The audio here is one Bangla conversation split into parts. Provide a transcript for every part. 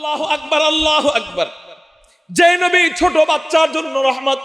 আল্লাহ আকবার আল্লাহ আকবার। যে নবী ছোট বাচ্চার জন্য রহমত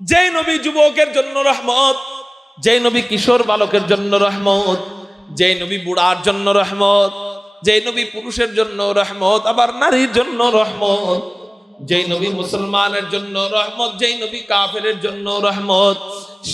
যে নবী যুবকের জন্য রহমত যে নবী কিশোর বালকের জন্য রহমত যে নবী বুড়ার জন্য রহমত যে নবী পুরুষের জন্য রহমত, আবার নারীর জন্য রহমত, যেই নবী মুসলমানের জন্য রহমত, যেই নবী কাফেরের জন্য রহমত,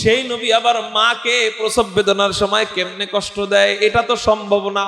সেই নবী আবার মাকে প্রসব বেদনার সময় কেমনে কষ্ট দেয়, এটা তো সম্ভব না।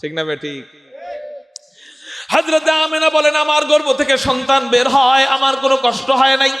ঠিক না বেঠিক হাজরতে আমিনা বলেন আমার গর্ব থেকে সন্তান বের হয় আমার কোনো কষ্ট হয় নাই।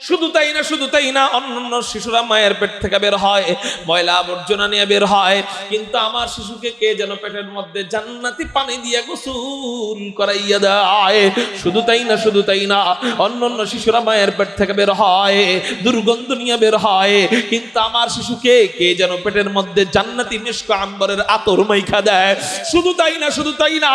শুধু তাই না, শুধু তাই না, অন্যান্য শিশুরা মায়ের পেট থেকে বের হয়, ময়লা আবর্জনা নিয়ে বের হয়। কিন্তু আমার শিশুকে কে যেন পেটের মধ্যে জান্নাতি পানি দিয়ে গোসল করাইয়া দেয়? শুধু তাই না, শুধু তাই না, অন্যান্য শিশুরা মায়ের পেট থেকে বের হয়, দুর্গন্ধ নিয়ে বের হয়। কিন্তু আমার শিশুকে কে যেন পেটের মধ্যে জান্নাতি মিষ্ক আম্বরের আতর মাইখা দেয়? শুধু তাই না, শুধু তাই না,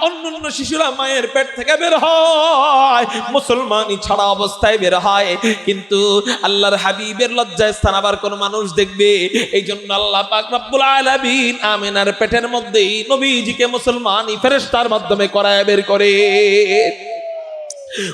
অন্যান্য শিশুরা মায়ের পেট থেকে বের হয়। মুসলমানই ছাড়া অবস্থায় বের হয়। কিন্তু আল্লাহর হাবিবের লজ্জায় স্থান আবার কোন মানুষ দেখবে। এই জন্য আল্লাহ পাক রব্বুল আলামিন আমিনার পেটের মধ্যেই নবীজিকে মুসলমানই ফেরেশতার মাধ্যমে করায় বের করে।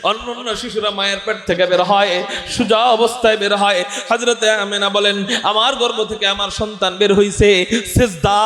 অন্যান্য শিশুরা মায়ের পেট থেকে বের হয়, সুজা অবস্থায় বের হয়। হজরতে আমেনা বলেন, আমার গর্ভ থেকে আমার সন্তান বের হইছে, সেজদা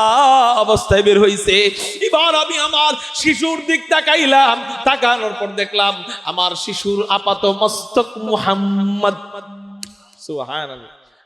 অবস্থায় বের হইছে। এবার আমি আমার শিশুর দিক তাকাইলাম, তাকানোর পর দেখলাম, আমার শিশুর আপাত মস্তক মুহাম্মদ।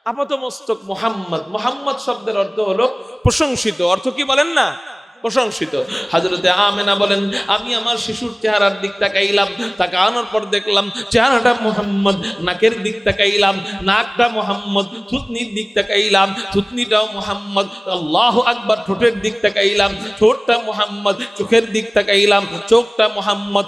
আপাত মস্তক মুহাম্মদ। মুহাম্মদ শব্দের অর্থ হলো প্রশংসিত। অর্থ কি বলেন না? প্রশংসিত। হাজরতে আমেনা বলেন, আমি আমার শিশুর চেহারার দিক তাকাইলাম, তাকানোর পর দেখলাম চেহারাটা মোহাম্মদ, নাকের দিক তাকাইলাম, নাকটা মোহাম্মদ, থুতনির দিক তাকাইলাম, থুতনিটাও মোহাম্মদ, আল্লাহ আকবার, ঠোঁটের দিক তাকাইলাম, ঠোঁটটা মোহাম্মদ, চোখের দিক তাকাইলাম, চোখটা মোহাম্মদ,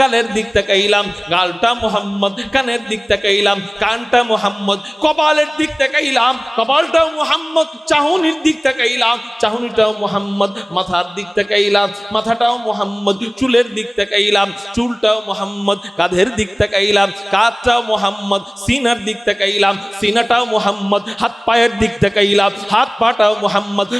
গালের দিক তাকাইলাম, গালটা মোহাম্মদ, কানের দিক তাকাইলাম, কানটা মোহাম্মদ, কপালের দিক তাকাইলাম, কপালটাও মোহাম্মদ, চাহনির দিক তাকাইলাম, চাহনিটাও মোহাম্মদ, মাথার দিক তাকাইলাম মাথাটাও মোহাম্মদ চুলের দিক তাকাইলাম চুলটাও মোহাম্মদ কাঁধের দিক তাকাইলাম কাঁধটাও মোহাম্মদ সিনার দিক থেকে তাকাইলাম সিনাটাও মোহাম্মদ হাত পায়ের দিক থেকে তাকাইলাম হাত পাটাও মোহাম্মদ।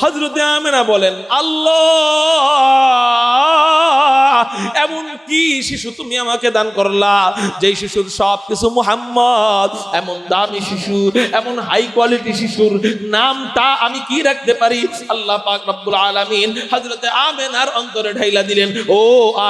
হজরতে আমেনা বলেন, আল্লাহ! এমন কি শিশু তুমি আমাকে দান করলা? যেই শিশুর সব কিছু মোহাম্মদ, এমন দামি শিশু, এমন হাই কোয়ালিটি শিশুর নামটা আমি কি রাখতে পারি? আল্লাহ পাক রব্বুল আলামিন হযরতে আমেনার অন্তরে ঢাইলা দিলেন, ও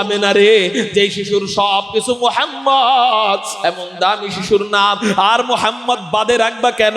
আমেনা রে, যেই শিশুর সব কিছু মোহাম্মদ, এমন দামি শিশুর নাম আর মোহাম্মদ বাদে রাখবা কেন?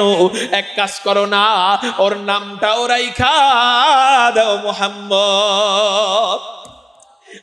এক কাজ করো না, ওর নামটাও রাইখা দাও মোহাম্মদ।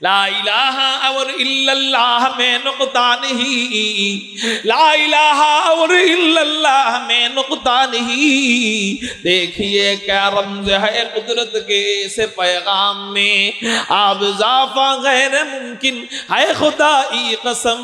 لا الہ اور اللہ میں نقطہ نہیں لا الہ اور اللہ میں نقطہ نہیں دیکھیے کیا رمز ہے قدرت کے اس پیغام میں. آب اضافہ غیر ممکن ہے خدائی قسم.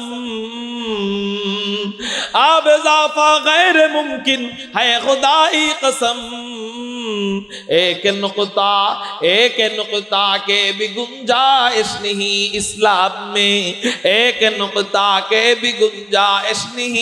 آب اضافہ غیر ممکن ہے خدائی قسم. ایک نقطہ ایک نقطہ کے بھی گنجائش गुंजाइश नहीं इस्लाम में एक नुकता के भी गुंजाइश नहीं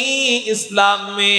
ইসলাম মে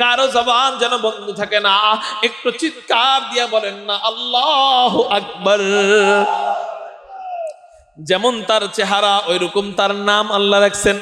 কারো জবান যেন বন্ধ থাকে না একটু চিৎকার দিয়ে বলেন না আল্লাহ আকবর যেমন তার চেহারা ওইরকম তার নাম আল্লাহ রাখছেন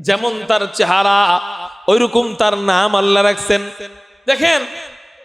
যেমন তার চেহারা ওইরকম তার নাম আল্লাহ রাখছেন দেখেন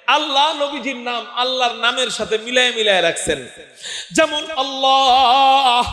আল্লাহ নবীজির নাম আল্লাহর নামের সাথে মিলায় মিলায় রাখছেন। যেমন আল্লাহ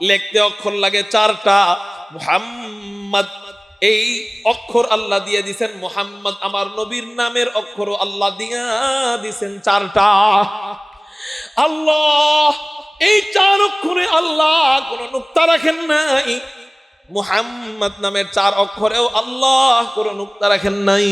লিখতে অক্ষর লাগে চারটা, মুহাম্মদ এই অক্ষর আল্লাহ দিয়ে দিছেন, মুহাম্মদ আমার নবীর নামের অক্ষর আল্লাহ দিয়া দিছেন চারটা। আল্লাহ এই চার অক্ষরে আল্লাহ কোন নুক্তা রাখেন নাই। মুহাম্মদ নামের চার অক্ষরেও আল্লাহ কোন নুক্তা রাখেন নাই।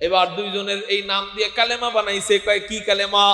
এবার দুইজনের এই নাম দিয়ে কালেমা বানাইছে কয় কি কালেমা?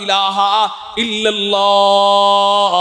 ইলাহা ইল্লাল্লাহ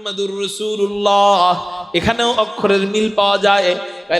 মুহাম্মাদুর রাসূলুল্লাহ। এখানেও অক্ষরের মিল পাওয়া যায়।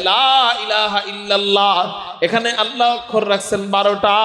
লা ইলাহা ইল্লাল্লাহ। এখানে আল্লাহ অক্ষর রাখছেন বারোটা।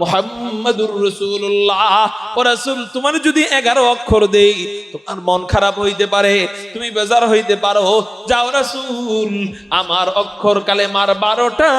মোহাম্মদুর রসুল্লাহ ও রাসূল, তোমার যদি এগারো অক্ষর দেই, তোমার মন খারাপ হইতে পারে, তুমি বেজার হইতে পারো। যাও রাসূল, আমার অক্ষর কালেমার বারোটা।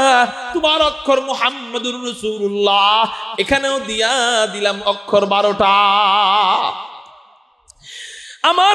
তোমার অক্ষর মোহাম্মদুর রসুল্লাহ এখানেও দিয়া দিলাম অক্ষর বারোটা।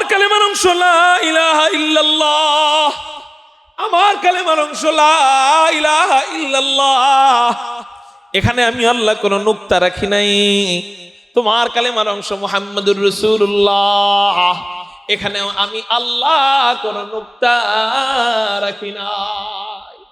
আমার কালেমার অংশ আমার কালেমার অংশ এখানে আমি আল্লাহ কোনো নুক্তা রাখি নাই। তোমার কালেমার অংশ মুহাম্মদুর রসুল্লাহ এখানে আমি আল্লাহ কোনো নুক্তা রাখি নাই।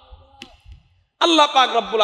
আল্লাহ পাক রব্বুল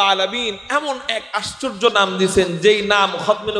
এমন এক আশ্চর্য নাম দিয়েছেন যেই নাম খতমে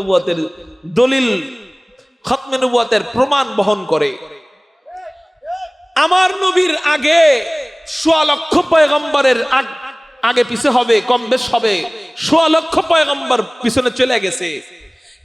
দলিল খতমে নবুয়াতের প্রমাণ বহন করে। আমার নবীর আগে সোয়া লক্ষ পয়গম্বরের আগ- পিছে হবে, কম বেশ হবে। সোয়া লক্ষ পয়গম্বর পিছনে চলে গেছে।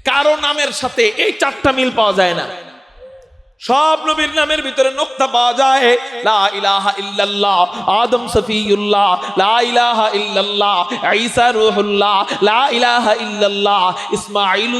কারও নামের সাথে এই চারটা মিল পাওয়া যায় না। সব নবীর নামের ভিতরে নোক্তা পাওয়া যায়। লা ইল্লাল্লাহ, আদম সফিউল্লাহ, লা ইলাহা ইল্লাল্লাহ, ঈসা লা ইলাহা ইল্লাল্লাহ, ইসমাঈল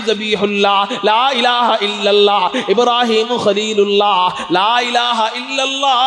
লা ইলাহা ইল্লাল্লাহ, ইব্রাহিম খলিলুল্লাহ, লা ইলাহা ইল্লাল্লাহ,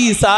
ঈসা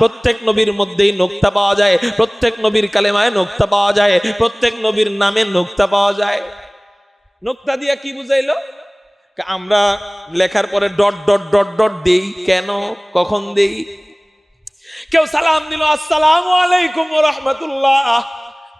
প্রত্যেক নবীর মধ্যেই নোক্তা পাওয়া যায়, প্রত্যেক নবীর কালেমায় নোক্তা পাওয়া যায়, প্রত্যেক নবীর নামে নোক্তা পাওয়া যায়। নোক্তা দিয়া কি বুঝাইলো? আমরা লেখার পরে ডট ডট ডট ডট দেই। কেন? কখন দেই? কেউ সালাম দিল, আসসালাম আলাইকুম রাহমাতুল্লাহ।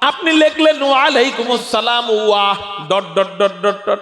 আপনি লিখলেন, ওয়া আলাইকুম আসসালাম, ওয়া। Dot dot dot dot dot.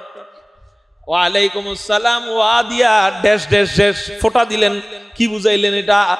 ওয়া আলাইকুম আসসালাম, ওয়া দিয়া। Dash dash dash. ফোঁটা দিলেন। কি বুঝাইলেন এটা?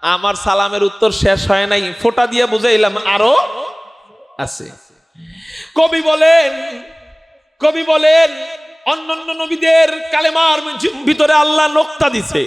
আমার সালামের উত্তর শেষ হয় নাই। ফোঁটা দিয়ে বুঝাইলাম, আরও আছে। কবি বলেন কবি বলেন অন্যান্য নবীদের কালেমার ভিতরে আল্লাহ নোক্তা দিছে।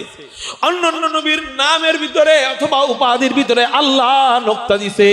অন্যান্য নবীর নামের ভিতরে অথবা উপাধির ভিতরে আল্লাহ নোক্তা দিছে।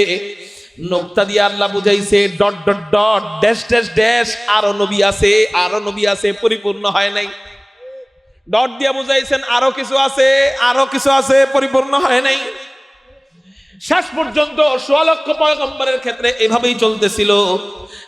নোক্তা দিয়ে আল্লাহ বুঝাইছে, dot dot dot, dash dash dash, আরও নবী আছে, আরও নবী আছে, পরিপূর্ণ হয় নাই। ডট দিয়ে বুঝাইছেন, আরও কিছু আছে, আরও কিছু আছে, পরিপূর্ণ হয় নাই। শেষ পর্যন্ত সোয়া লক্ষ পয়গম্বরের ক্ষেত্রে এভাবেই চলতেছিল।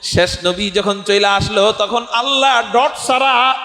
শেষ নবী যখন চলে আসলো, তখন আল্লাহ ডট সারা,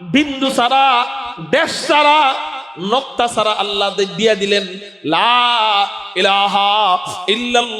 বিন্দু সারা, দেশ সারা, নক্তা সারা আল্লাহ দিয়ে দিলেন, লা ইলাহা ইল্লাল্লাহ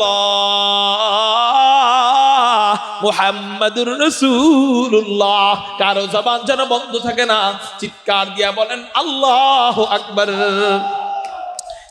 মুহাম্মাদুর রাসূলুল্লাহ। কারও জবান যেন বন্ধ থাকে না, চিৎকার দিয়া বলেন, আল্লাহু আকবার।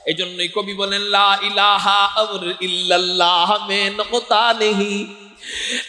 এই জন্যই কবি বলেন লা ইলাহা আর ইল্লাল্লাহ মে নকতা নেহি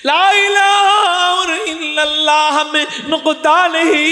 লা ইলাহা আর ইল্লাল্লাহ মে নকতা নেহি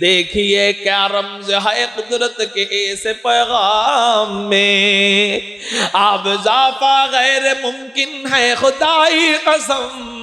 देखिए क्या रमज है कुदरत के ऐसे पैगाम में अब जाफा गैर मुमकिन है खुदाई कसम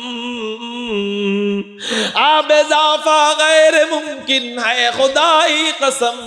آب اضافہ غیر ممکن ہے خدائی قسم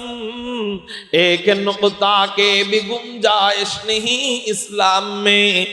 ایک نقطہ کے بھی گنجائش نہیں اسلام میں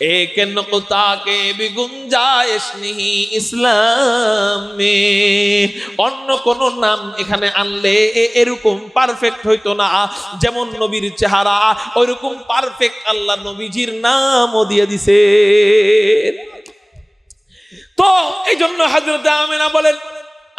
ایک نقطہ کے بھی گنجائش نہیں اسلام میں অন্য কোন নাম এখানে আনলে এরকম পারফেক্ট হইতো না যেমন নবীর চেহারা ওইরকম পারফেক্ট আল্লাহ নবীজির নামও দিয়ে দিছে তো এই জন্য হাজরত আমেনা বলেন,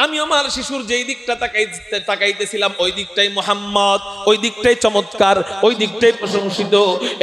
আমি আমার শিশুর যেই দিকটা তাকাইতে, তাকাইতেছিলাম, ওই দিকটাই মোহাম্মদ, ওই দিকটাই চমৎকার, ওই দিকটাই প্রশংসিত।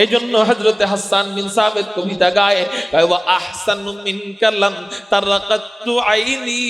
এই জন্য হজরতে হাসান বিন সাবেদ কবিতা গায়, ওয়া মিন কালাম তারাকাতু আইনি,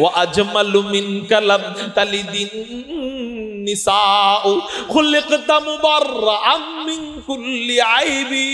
ওয়া আজমালু মিন কালাম তালিদিন নিসাউ খুলিকতা মুবাররাআম মিন কুল্লি আইবি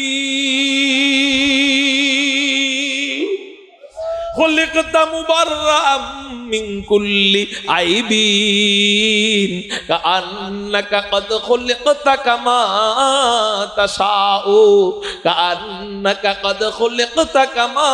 خلقت مبرأ من كل عيب كأنك قد خلقت كما تشاء كأنك قد خلقت كما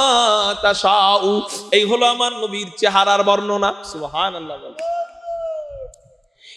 تشاء এই হলো আমার নবীর চেহারার বর্ণনা সুবহানাল্লাহ বলেন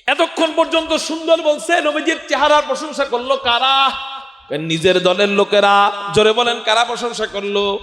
এতক্ষণ পর্যন্ত সুন্দর বলছে, নবীজির চেহারার প্রশংসা করল কারা? নিজের দলের লোকেরা? জোরে বলেন, কারা প্রশংসা করল?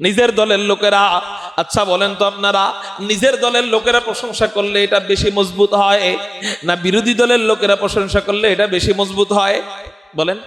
নিজের দলের লোকেরা? আচ্ছা বলেন তো আপনারা, নিজের দলের লোকেরা প্রশংসা করলে এটা বেশি মজবুত হয়? না বিরোধী দলের লোকেরা প্রশংসা করলে এটা বেশি মজবুত হয়? বলেন।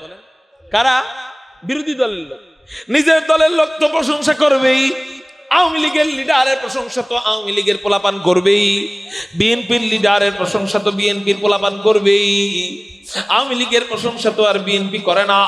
কারা? বিরোধী দলের লোক। নিজের দলের লোক তো প্রশংসা করবেই। আওয়ামী লীগের লিডারের প্রশংসা তো আওয়ামী লীগের পোলাপান করবেই। বিএনপির লিডারের প্রশংসা তো বিএনপির পোলাপান করবেই। আওয়ামী লীগের প্রশংসা তো আর বিএনপি করে না।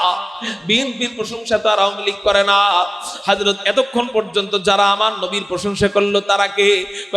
বিএনপির প্রশংসা তো আর আওয়ামী লীগ করে না। হাজরত এতক্ষণ পর্যন্ত যারা আমার নবীর প্রশংসা করল, তারা কে?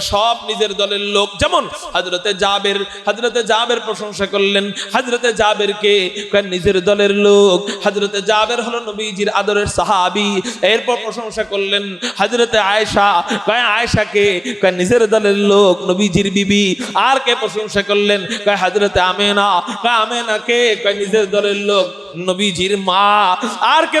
সব নিজের দলের লোক। যেমন হাজরতে জাবের হাজরতে জাবের প্রশংসা করলেন। হাজরতে জাবের কে? কয়, নিজের দলের লোক। হাজরতে জাবের হলো নবীজির আদরের সাহাবি। এরপর প্রশংসা করলেন হাজরতে আয়েশা। কয় আয়েশাকে কয়, নিজের দলের লোক, নবীজির বিবি। আর কে প্রশংসা করলেন? কয় হাজরতে আমেনা। কয়, আমেনা কে? কয়, নিজের দলের লোক। নবীজির মা। আর কে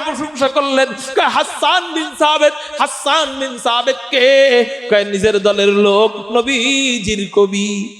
প্রশংসা করলেন? হাসান বিন সাবেদ হাসান বিন সাবেদ কে? নিজের দলের লোক নবীজির কবি।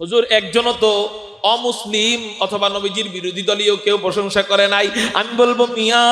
হুজুর, একজনও তো অমুসলিম অথবা নবীজির বিরোধী দলীয় কেউ প্রশংসা করে নাই। আমি বলব, মিয়া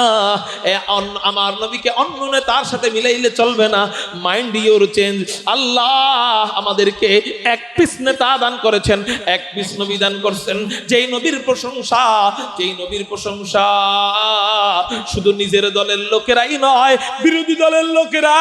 আমার নবীকে অন্য তার সাথে মিলাইলে চলবে না। মাইন্ড ইউর চেঞ্জ আল্লাহ আমাদেরকে এক পিস নেতা দান করেছেন, এক পিস নবী দান করছেন। যেই নবীর প্রশংসা, যেই নবীর প্রশংসা শুধু নিজের দলের লোকেরাই নয়, বিরোধী দলের লোকেরা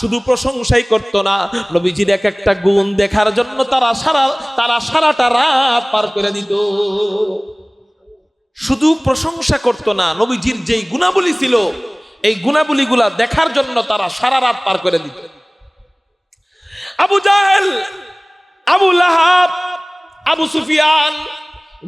শুধু প্রশংসাই করতো না। নবীজির এক একটা গুণ দেখার জন্য তারা সারা, তারা সারাটা রাত পার করে দিত। শুধু প্রশংসা করতো না, নবীজির যেই গুণাবলী ছিল, এই গুণাবলীগুলা দেখার জন্য তারা সারা রাত পার করে দিত। আবু জাহেল, আবু লাহাব, আবু সুফিয়ান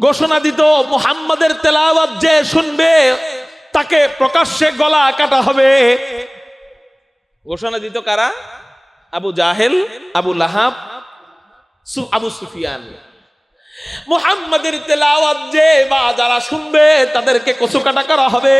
ঘোষণা দিত, মুহাম্মাদের তেলাওয়াত যে শুনবে, তাকে প্রকাশ্যে গলা কাটা হবে। ঘোষণা দিত কারা? আবু জাহেল, আবু লাহাব আবু সুফিয়ান। মুহাম্মাদের তেলাওয়াত যে বা যারা শুনবে, তাদেরকে কচু কাটা করা হবে।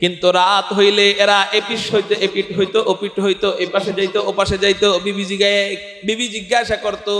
কিন্তু রাত হইলে এরা এপিস হইতো এপিট হইতো ওপিট হইতো, এপাশে পাশে যাইতো, ওপাশে পাশে যাইতো, বিবি জিজ্ঞায় বিবি জিজ্ঞাসা করতো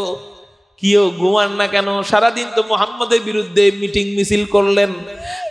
কিও ঘুমান না কেন? সারাদিন তো মোহাম্মদের বিরুদ্ধে মিটিং মিছিল করলেন,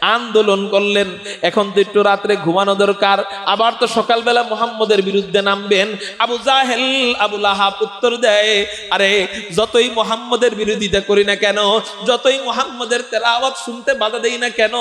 আন্দোলন করলেন। এখন তো একটু রাত্রে ঘুমানো দরকার। আবার তো সকালবেলা মোহাম্মদের বিরুদ্ধে নামবেন। আবু জাহেল, আবু লাহাব উত্তর দেয়, আরে, যতই মোহাম্মদের বিরোধিতা করি না কেন, যতই মোহাম্মদের তেলাওয়াত শুনতে বাধা দেই না কেন,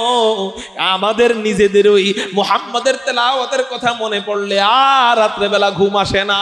আমাদের নিজেদেরই মোহাম্মদের তেলাওয়াতের কথা মনে পড়লে আর রাত্রেবেলা ঘুম আসে না।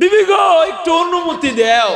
বিবি গো, একটু অনুমতি দাও।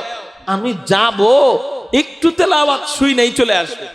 আমি যাব, একটু তেলাওয়াত শুই নাই চলে আসবে।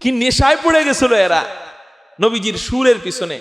কি নেশায় পড়ে গেছিল এরা, নবীজির সুরের পিছনে।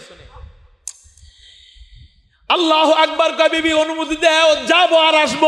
আল্লাহ আকবার কয়, বিবি, অনুমতি দেও, যাব আর আসব।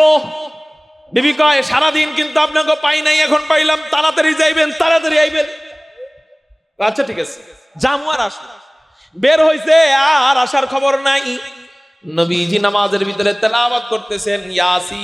বিবি কয়, সারাদিন কিন্তু আপনাকে পাই নাই, এখন পাইলাম, তাড়াতাড়ি যাইবেন, তাড়াতাড়ি আইবেন। আচ্ছা ঠিক আছে, যাব আর আসব। বের হইছে, আর আসার খবর নাই। নবীজি নামাজের ভিতরে তেলাবাদ করতেছেন, ইয়াসিন,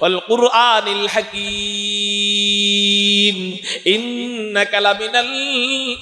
ওয়াল কুরআনিল হাকীম, ইন্নাকা লামিনাল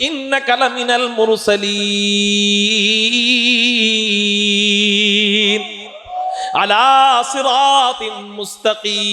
ইন্নাকা লামিনাল মুরসালিন, আলা সিরাতিন মুস্তাকিম।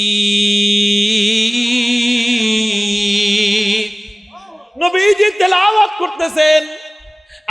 নবীজি তেলাওয়াত করতেছেন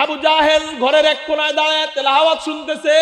আবু জাহেল ঘরের এক কোনায় দাঁড়ায় তেলাওয়াত শুনতেছে।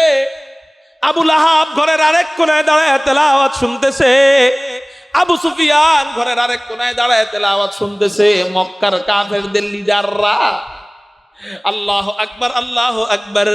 আবু লাহাব ঘরের আরেক কোনায় দাঁড়ায় তেলাওয়াত শুনতেছে। আবু সুফিয়ান ঘরের আরেক কোনায় দাঁড়ায় তেলাওয়াত শুনতেছে। মক্কার কাফেরদের লিডাররা আল্লাহ আকবার আল্লাহ আকবার।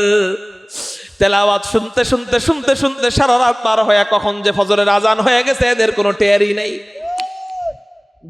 তেলাওয়াত শুনতে শুনতে শুনতে শুনতে সারা রাত পার হয়ে কখন যে ফজরের আজান হয়ে গেছে, এদের কোনো টেয়ারই নেই।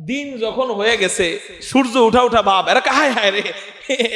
দিন যখন হয়ে গেছে, সূর্য উঠা উঠা ভাব, এরা হায় হায় রে,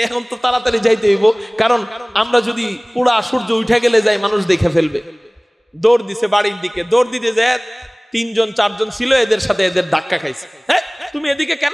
এখন তো তাড়াতাড়ি যাইতে হইব। কারণ আমরা যদি পুরা সূর্য উঠে গেলে যাই, মানুষ দেখে ফেলবে। দৌড় দিছে বাড়ির দিকে, দৌড় দিতে যায়, তিনজন, চারজন ছিল, এদের সাথে এদের ধাক্কা খাইছে। হ্যাঁ তুমি এদিকে কেন?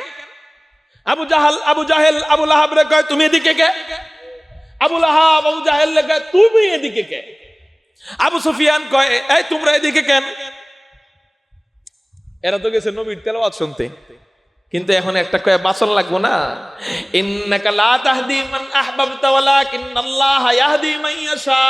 আবু জাহাল, আবু জাহেল, আবু লাহাব রে কয়, তুমি এদিকে কে? আবু লাহাব, আবু জাহেল রে কয়, তুমি এদিকে কে? আবু সুফিয়ান কয়, এই, তোমরা এদিকে কেন? এরা তো গেছে নবীর তেলাওয়াত শুনতে। কিন্তু এখন একটা কয়ে, বাসন লাগবো না? ইন্নাকা লা তাহদি মান আহবাবতা ওয়ালাকিন্নাল্লাহ ইয়াহদি মান ইয়াশা।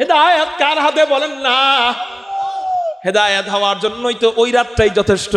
হেদায়েত কার হাতে বলেন না? হেদায়েত হওয়ার জন্যই তো ওই রাতটাই যথেষ্ট।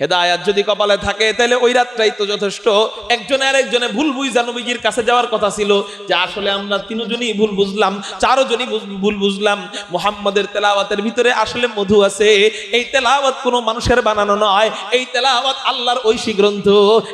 হেদায়াত যদি কপালে থাকে, তাহলে ওই রাতটাই তো যথেষ্ট। একজনে আর একজনে ভুল বুঝা নবীজির কাছে যাওয়ার কথা ছিল যে আসলে আমরা তিনজনই ভুল বুঝলাম, চারজনই ভুল বুঝলাম। মোহাম্মদের তেলাওয়াতের ভিতরে আসলে মধু আছে। এই তেলাওয়াত কোনো মানুষের বানানো নয়। এই তেলাওয়াত আল্লাহর ঐশী গ্রন্থ।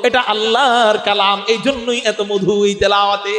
এটা আল্লাহর কালাম। এই জন্যই এত মধু এই তেলাওয়াতে।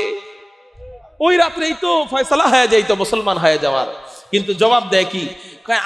ওই রাত্রেই তো ফয়সালা হয়ে যাইতো, মুসলমান হয়ে যাওয়ার। কিন্তু জবাব দেয় কি?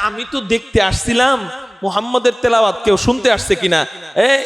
আমি তো দেখতে আসছিলাম, মুহাম্মদের তেলাওয়াত কেউ শুনতে আসছে কিনা?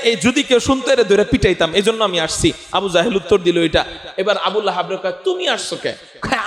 এই যদি কেউ শুনতে, এরে ধরে পিটাইতাম এই জন্য আমি আসছি। আবু জাহেল উত্তর দিল এটা। এবার আবুল্লাহ হাবরে কয়, তুমি আসছো কে?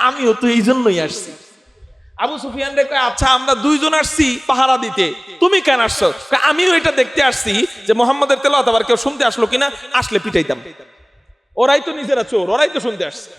আমিও তো এই জন্যই আসছি। আবু সুফিয়ান রে কয় আচ্ছা আমরা দুইজন আসছি পাহারা দিতে। তুমি কেন আসছো? আমিও এটা দেখতে আসছি যে মোহাম্মদের তেলাওয়াত আবার কেউ শুনতে আসলো কিনা? আসলে পিটাইতাম। ওরাই তো নিজেরা চোর, ওরাই তো শুনতে আসছে।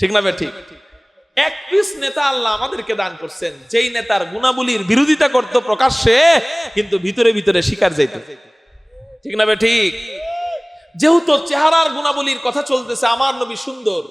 ঠিক না বে, ঠিক? এক পিস নেতা আল্লাহ আমাদেরকে দান করছেন। যেই নেতার গুণাবলীর বিরোধিতা করত প্রকাশ্যে, কিন্তু ভিতরে ভিতরে শিকার যাইত। ঠিক না ঠিক? যেহেতু চেহারার গুণাবলীর কথা চলতেছে, আমার নবী সুন্দর।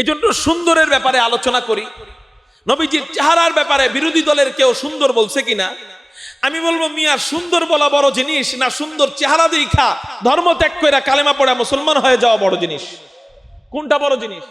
এই জন্য সুন্দরের ব্যাপারে আলোচনা করি। নবীজির চেহারার ব্যাপারে বিরোধী দলের কেউ সুন্দর বলছে কিনা? আমি বলব, মিয়া, সুন্দর বলা বড় জিনিস না সুন্দর চেহারা দেখা ধর্ম ত্যাগ করে কালেমা পড়া মুসলমান হয়ে যাওয়া বড় জিনিস। কোনটা বড় জিনিস?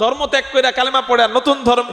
ধর্ম ত্যাগ করে কালেমা পড়ে নতুন ধর্ম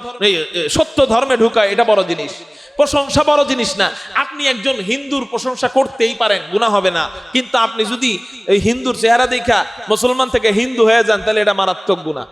সত্য ধর্মে ঢুকায়, এটা বড় জিনিস। প্রশংসা বড় জিনিস না। আপনি একজন হিন্দুর প্রশংসা করতেই পারেন গুণা হবে না। কিন্তু আপনি যদি এই হিন্দুর চেহারা দেখা, মুসলমান থেকে হিন্দু হয়ে যান, তাহলে এটা মারাত্মক গুণা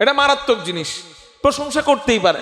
এটা মারাত্মক জিনিস। প্রশংসা করতেই পারে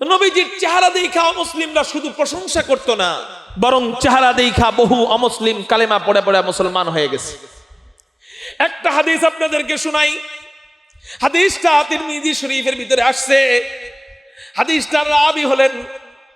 নবীজির চেহারা দেখা অমুসলিমরা শুধু প্রশংসা করতো না, বরং চেহারা দেখা বহু অমুসলিম কালেমা পড়ে পড়ে মুসলমান হয়ে গেছে। একটা হাদিস আপনাদেরকে শোনাই। হাদিসটা তিরমিজি শরীফের ভিতরে আসছে। হাদিসটার রাবি হলেন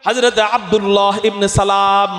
হযরত আব্দুল্লাহ ইবনে সালাম।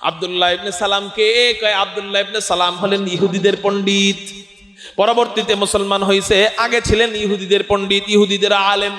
আব্দুল্লাহ ইবনে সালাম কে কয়, আব্দুল্লাহ ইবনে সালাম হলেন ইহুদিদের পণ্ডিত। পরবর্তীতে মুসলমান হয়েছে আগে ছিলেন ইহুদিদের পণ্ডিত, ইহুদিদের আলেম।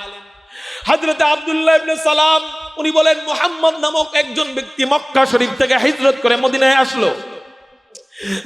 হযরত আব্দুল্লাহ ইবনে সালাম, উনি বলেন, মুহাম্মদ নামক একজন ব্যক্তি মক্কা শরীফ থেকে হিজরত করে মদিনায় আসলো।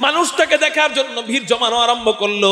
মানুষ তাকে দেখার জন্য ভিড় জমানো আরম্ভ করল।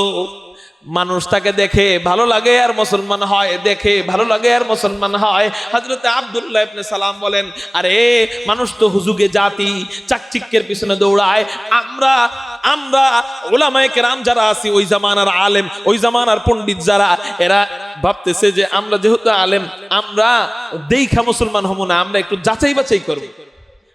মানুষ তাকে দেখে ভালো লাগে আর মুসলমান হয়, দেখে ভালো লাগে আর মুসলমান হয়। হজরত আব্দুল্লাহ ইবনে সালাম বলেন, আরে, মানুষ তো হুজুগে জাতি, চাকচিক্যের পিছনে দৌড়ায়। আমরা আমরা ওলামায়ে কেরাম যারা আছি, ওই জামানার আলেম, ওই জামানার পণ্ডিত যারা, এরা ভাবতেছে যে আমরা যেহেতু আলেম, আমরা দেইখা মুসলমান হব না, আমরা একটু যাচাই বাছাই করব।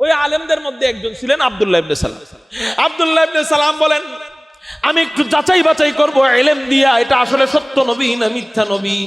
ওই আলেমদের মধ্যে একজন ছিলেন আব্দুল্লাহ ইবনে সালাম। আব্দুল্লাহ ইবনে সালাম বলেন, আমি একটু যাচাই বাছাই করব, এলেম দিয়া, এটা আসলে সত্য নবী না মিথ্যা নবী?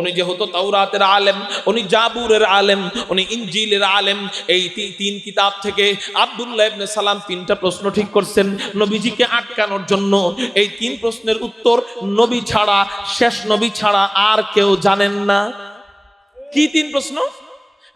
উনি যেহেতু তাওরাতের আলেম, উনি জাবুরের আলেম, উনি ইনজিলের আলেম, এই তিন কিতাব থেকে আব্দুল্লাহ ইবনে সালাম তিনটা প্রশ্ন ঠিক করছেন নবীজিকে আটকানোর জন্য। এই তিন প্রশ্নের উত্তর নবী ছাড়া, শেষ নবী ছাড়া আর কেউ জানেন না। কি তিন প্রশ্ন?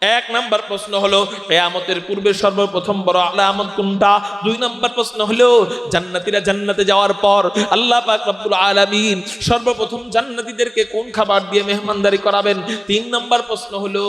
এক নাম্বার প্রশ্ন হলো, কেয়ামতের পূর্বে সর্বপ্রথম বড় আলামত কোনটা? দুই নাম্বার প্রশ্ন হলো, জান্নাতীরা জান্নাতে যাওয়ার পর আল্লাহ পাক রব্বুল আলামিন সর্বপ্রথম জান্নাতীদেরকে কোন খাবার দিয়ে মেহমানদারি করাবেন? তিন নাম্বার প্রশ্ন হলো,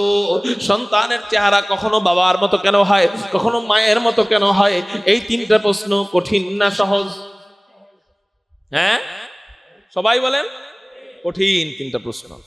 সন্তানের চেহারা কখনো বাবার মতো কেন হয়? কখনো মায়ের মতো কেন হয়? এই তিনটা প্রশ্ন কঠিন না সহজ? হ্যাঁ? সবাই বলেন? কঠিন তিনটা প্রশ্ন।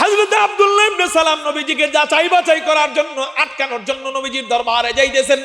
হযরত আব্দুল্লাহ ইবনে সালাম নবীজিকে যাচাই বাছাই করার জন্য আটকানোর জন্য নবীজির দরবারে যাইতেছেন।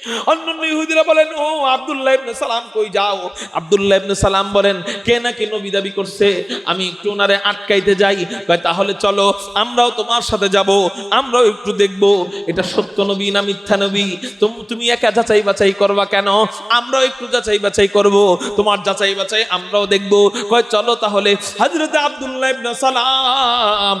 অন্যান্য ইহুদিরা বলেন, ও, আব্দুল্লাহ ইবনে সালাম কই যাও? আব্দুল্লাহ ইবনে সালাম বলেন, কে নবী দাবি করছে? আমি একটু ওনারে আটকাইতে যাই। কয়, তাহলে চলো, আমরাও তোমার সাথে যাব, আমরাও একটু দেখব। এটা সত্য নবী না মিথ্যা নবী? তুম- একা যাচাই বাছাই করবা কেন? আমরাও একটু যাচাই বাছাই করব। তোমার যাচাই বাছাই আমরাও দেখব। কয়, চলো তাহলে। হযরত আব্দুল্লাহ ইবনে সালাম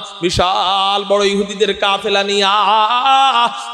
বিশাল বড় ইহুদিদের কাফেলা নিয়া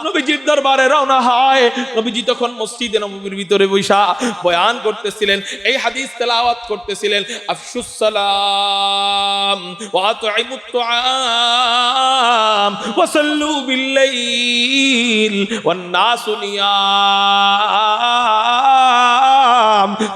নবীজির দরবারে রওনা হয়। নবীজি তখন মসজিদে নববীর ভিতরে বৈশা বয়ান করতেছিলেন, এই হাদিস তেলাওয়াত করতেছিলেন, আফসুস সালাম ওয়া আতইমুত তুআম ওয়া সাল্লু বিল-লাইল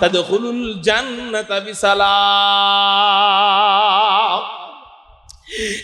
তাদখুলুল জান্নাতা বিসালাম।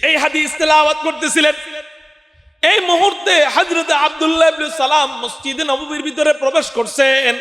এই হাদিস তেলাওয়াত করতেছিলেন। এই মুহূর্তে হযরত আব্দুল্লাহ সালাম মসজিদে নববীর ভিতরে প্রবেশ করছেন।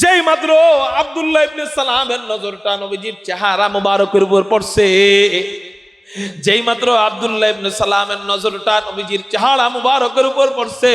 যেই মাত্র আব্দুল্লাহ ইবনে সালামের নজরটা নবীজির চেহারা মোবারকের উপর পড়ছে, যেই মাত্র আব্দুল্লাহ ইবনে সালামের নজরটা নবীজির চেহারা মোবারকের উপর পড়ছে,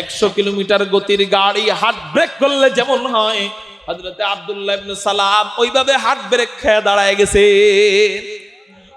একশো কিলোমিটার গতির গাড়ি হাত ব্রেক করলে যেমন হয়, হযরতে আব্দুল্লাহ ইবনে সালাম ওইভাবে হাত ব্রেক খেয়ে দাঁড়ায় গেছে।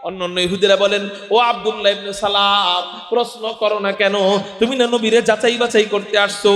অন্যান্য ইহুদিরা বলেন, ও আবদুল্লাহ সালাম, প্রশ্ন করো না কেন? তুমি না নবীরে যাচাই বাছাই করতে আসছো?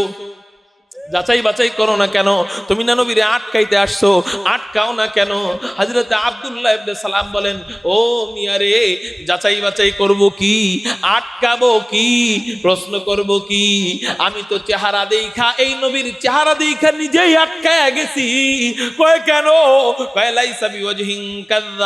যাচাই বাছাই করো না কেন? তুমি না নবীরে আটকাইতে আসছো? আটকাও না কেন? হযরত আব্দুল্লাহ ইবনে সালাম বলেন, ও মিয়া রে, যাচাই বাছাই করব কি? আটকাবো কি? প্রশ্ন করব কি? আমি তো চেহারা দেখা, এই নবীর চেহারা দেখা নিজেই আটকায় গেছি। কয় কেন? কয়, লাইসা বিওয়াজহিন কাযযাব।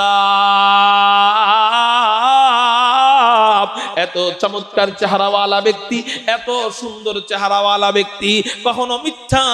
এত চমৎকার চেহারাওয়ালা ব্যক্তি, এত সুন্দর চেহারাওয়ালা ব্যক্তি কখনো মিথ্যা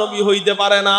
নবী হইতে পারে না।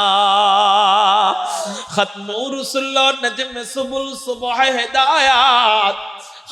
খাতমুর রসুল্লাহ নাজমে সুবুল সুবহ হেদায়াত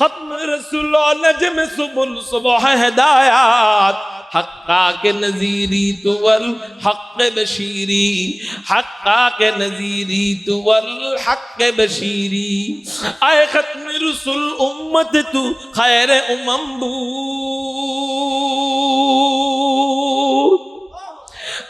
ختم رسول نجم سبل صبح ہدایات حقا کے نظیری تو والحق بشیری حقا کے نظیری تو والحق بشیری آئے ختم رسول امت تو خیر امم بود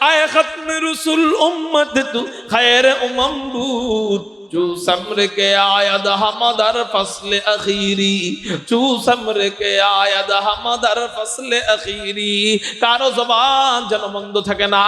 آئے ختم رسول امت تو خیر امم بود جو سمر کے آید ہمدر فصل اخیری جو سمر کے آید ہمدر فصل اخیরি কারও জবান যেন বন্ধ থাকে না,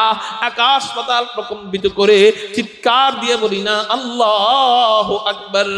আকাশ পাতাল প্রকম্পিত করে চিৎকার দিয়ে বলি না, আল্লাহ আকবর।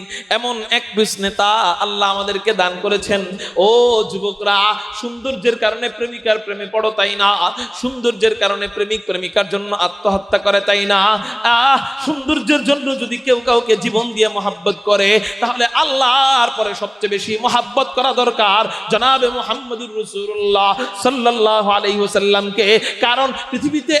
এমন এক বিশ নেতা আল্লাহ আমাদেরকে দান করেছেন। ও যুবকরা, সৌন্দর্যের কারণে প্রেমিকার প্রেমে পড়ো তাই না? সৌন্দর্যের কারণে প্রেমিক প্রেমিকার জন্য আত্মহত্যা করে তাই না? আহ, সৌন্দর্যের জন্য যদি কেউ কাউকে জীবন দিয়ে মহাব্বত করে, তাহলে আল্লাহর পরে সবচেয়ে বেশি মহাব্বত করা দরকার। জনাবে মোহাম্মদুর রসুল্লাহ সাল্লাহ আলাইসাল্লামকে কারণ পৃথিবীতে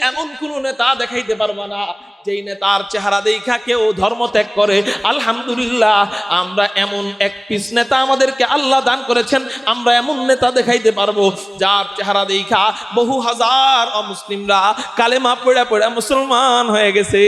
এমন কোন নেতা দেখাইতে পারব না। যেই নেতার চেহারা দেখা কেউ ধর্ম ত্যাগ করে, আলহামদুলিল্লাহ, আমরা এমন এক পিস নেতা আমাদেরকে আল্লাহ দান করেছেন, আমরা এমন নেতা দেখাইতে পারব যার চেহারা দেখা বহু হাজার অমুসলিমরা কালেমা পড়ে পড়ে মুসলমান হয়ে গেছে।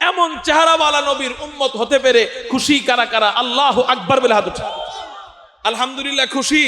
এমন চেহারাওয়ালা নবীর উম্মত হতে পেরে খুশি কারা কারা? আল্লাহ আকবর বেলা হাত আলহামদুলিল্লাহ, খুশি।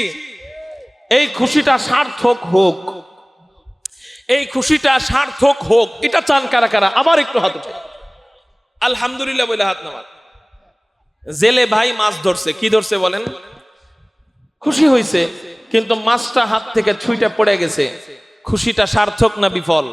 এই খুশিটা সার্থক হোক। এই খুশিটা সার্থক হোক, এটা চান কারা কারা? আবার একটু হাত উঠে আলহামদুলিল্লাহ বলে হাত নামাজ জেলে ভাই মাছ ধরছে, কি ধরছে বলেন? খুশি হয়েছে কিন্তু মাছটা হাত থেকে ছুইটা পড়ে গেছে। খুশিটা সার্থক না বিফল?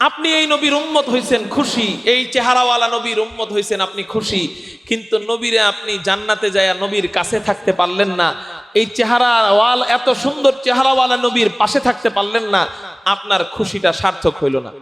আপনি এই নবীর উম্মত হয়েছেন খুশি, এই চেহারাওয়ালা নবীর উম্মত হয়েছেন আপনি খুশি, কিন্তু নবীরে আপনি জান্নাতে যায় নবীর কাছে থাকতে পারলেন না এই চেহারাওয়াল এত সুন্দর চেহারাওয়ালা নবীর পাশে থাকতে পারলেন না, আপনার খুশিটা সার্থক হইল না।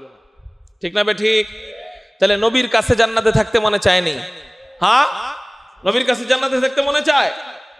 ঠিক না বে ঠিক? তাহলে নবীর কাছে জান্নাতে থাকতে মনে চায়নি হ্যাঁ? নবীর কাছে জান্নাতে থাকতে মনে চায়?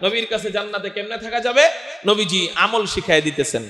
নবীর কাছে জান্নাতে কেমনে থাকা যাবে? নবীজি আমল শিখাই দিতেছেন।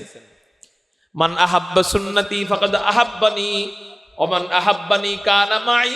মান আহাব্বা সুন্নতি ফাকাদ আহাব্বানি, ওমান আহাব্বানি কানা মাই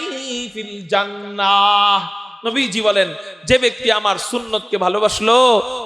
ফিল জান্নাহ। নবীজি বলেন, যে ব্যক্তি আমার সুন্নতকে ভালোবাসলো,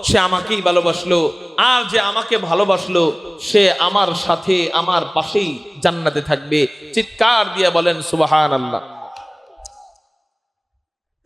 সে আমাকেই ভালোবাসলো। আর যে আমাকে ভালোবাসলো, সে আমার সাথে, আমার পাশেই জান্নাতে থাকবে। চিৎকার দিয়ে বলেন সুবাহান আল্লাহ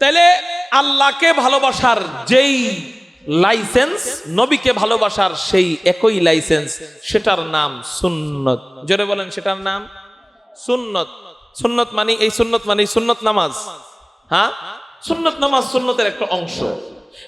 তাহলে আল্লাহকে ভালোবাসার যেই লাইসেন্স, নবীকে ভালোবাসার সেই একই লাইসেন্স, সেটার নাম সুন্নত। জোরে বলেন, সেটার নাম সুন্নত। সুন্নত মানে এই সুন্নত মানে সুন্নত নামাজ। হ্যাঁ? সুন্নত নামাজ সুন্নতের একটা অংশ।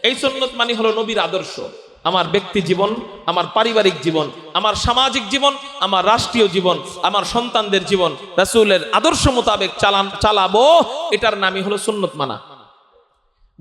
এই সুন্নত মানে হলো নবীর আদর্শ। আমার ব্যক্তি জীবন, আমার পারিবারিক জীবন, আমার সামাজিক জীবন, আমার রাষ্ট্রীয় জীবন, আমার সন্তানদের জীবন, রাসূলের আদর্শ মোতাবেক চালান, চালাবো, এটার নামই হলো সুন্নত মানা।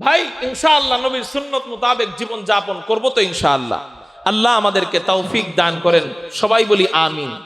ভাই, ইনশাআল্লাহ নবীর সুন্নত মোতাবেক জীবন যাপন করব তো ইনশাআল্লাহ। আল্লাহ আমাদেরকে তৌফিক দান করেন, সবাই বলি আমিন।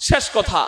শেষ কথা,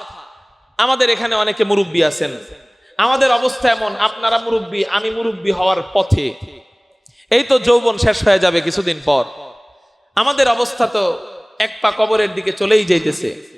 আমাদের এখানে অনেকে মুরব্বী আছেন। আমাদের অবস্থা এমন, আপনারা মুরব্বী, আমি মুরব্বী হওয়ার পথে। এই তো যৌবন শেষ হয়ে যাবে কিছুদিন পর। আমাদের অবস্থা তো এক পা কবরের দিকে চলেই যাইতেছে।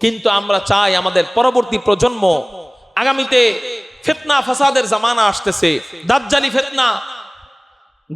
কিন্তু আমরা চাই আমাদের পরবর্তী প্রজন্ম আগামীতে ফেতনা, ফাসাদের জামানা আসতেছে। দাজ্জালি ফেতনা।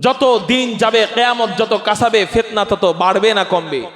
যত দিন যাবে, কেয়ামত যত কাসাবে, ফেতনা তত বাড়বে না কমবে।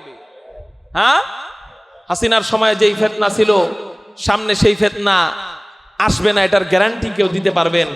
হ্যাঁ? হাসিনার সময় যেই ফেতনা ছিল, সামনে সেই ফেতনা। আসবে না, এটার গ্যারান্টি কেউ দিতে পারবেন।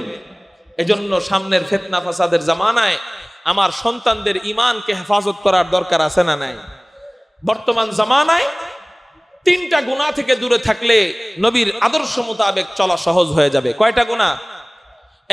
এজন্য সামনের ফেতনা ফাসাদের জামানায় আমার সন্তানদের ইমানকে হেফাজত করার দরকার আছে না নাই? বর্তমান জামানায় তিনটা গুণা থেকে দূরে থাকলে নবীর আদর্শ মোতাবেক চলা সহজ হয়ে যাবে। কয়টা গুণা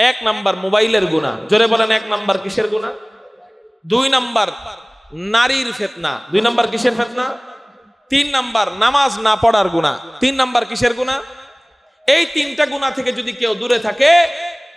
এক নাম্বার মোবাইলের গুণা জোরে বলেন, এক নাম্বার কিসের গুণা দুই নাম্বার নারীর ফেতনা। দুই নাম্বার কিসের ফেতনা? তিন নাম্বার নামাজ না পড়ার গুণা তিন নাম্বার কিসের গুণা এই তিনটা গুণা থেকে যদি কেউ দূরে থাকে,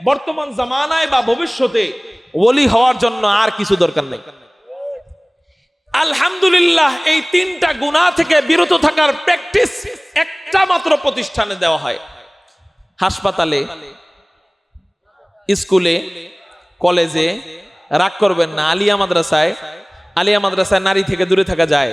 বর্তমান জামানায় বা ভবিষ্যতে ওলি হওয়ার জন্য আর কিছু দরকার নেই। আলহামদুলিল্লাহ, এই তিনটা গুণা থেকে বিরত থাকার প্র্যাকটিস একটা মাত্র প্রতিষ্ঠানে দেওয়া হয়। হাসপাতালে, স্কুলে, কলেজে, রাগ করবেন না, আলিয়া মাদ্রাসায় আলিয়া মাদ্রাসায় নারী থেকে দূরে থাকা যায়,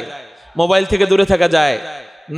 মোবাইল থেকে দূরে থাকা যায়,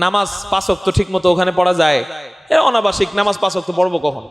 নামাজ পাঁচক তো ঠিক মতো ওখানে পড়া যায় এ অনাবাসিক নামাজ পাঁচক তো পড়ব কখন?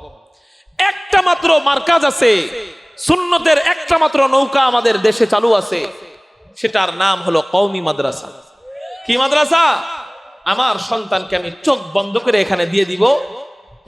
একটা মাত্র মার্কাজ আছে, সুন্নতের একটা মাত্র নৌকা আমাদের দেশে চালু আছে, সেটার নাম হলো কওমি মাদ্রাসা। কি মাদ্রাসা? আমার সন্তানকে আমি চোখ বন্ধ করে এখানে দিয়ে দিব।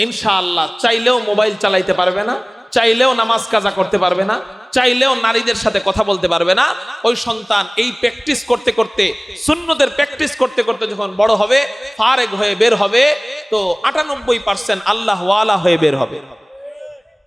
ইনশাআল্লাহ চাইলেও মোবাইল চালাইতে পারবে না, চাইলেও নামাজ কাজা করতে পারবে না, চাইলেও নারীদের সাথে কথা বলতে পারবে না। ওই সন্তান এই প্র্যাকটিস করতে করতে, সুন্নতের প্র্যাকটিস করতে করতে যখন বড় হবে ফারেক হয়ে বের হবে তো আটানব্বই পার্সেন্ট আল্লাহ ওয়ালা হয়ে বের হবে।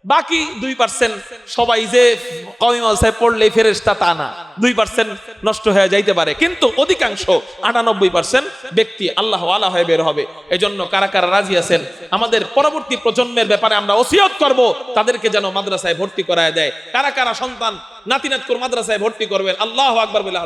বাকি দুই পার্সেন্ট সবাই যে কমি মালসায় পড়লে ফেরেস্তা তা না। দুই পার্সেন্ট নষ্ট হয়ে যাইতে পারে। কিন্তু অধিকাংশ আটানব্বই পার্সেন্ট ব্যক্তি আল্লাহ আলা হয়ে বের হবে। এজন্য কারা কারা রাজি আছেন? আমাদের পরবর্তী প্রজন্মের ব্যাপারে আমরা ওসিয়ত করব। তাদেরকে যেন মাদ্রাসায় ভর্তি করায় দেয়। কারা কারা সন্তান নাতিনাতকুর মাদ্রাসায় ভর্তি করবেন? আল্লাহ আকবর বলে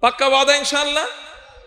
পাক্কা ওয়াদা ইনশাআল্লাহ?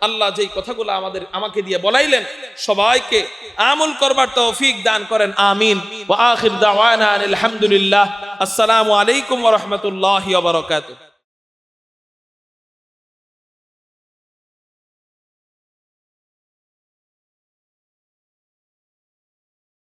আল্লাহ যেই কথাগুলো আমাদের, আমাকে দিয়ে বলাইলেন, সবাইকে আমল করবার তৌফিক দান করেন, আমিন। ওয়া আখির দাওয়ানা আলহামদুলিল্লাহ আসসালামু আলাইকুম ওয়া রাহমাতুল্লাহি ওয়া বারাকাতুহু।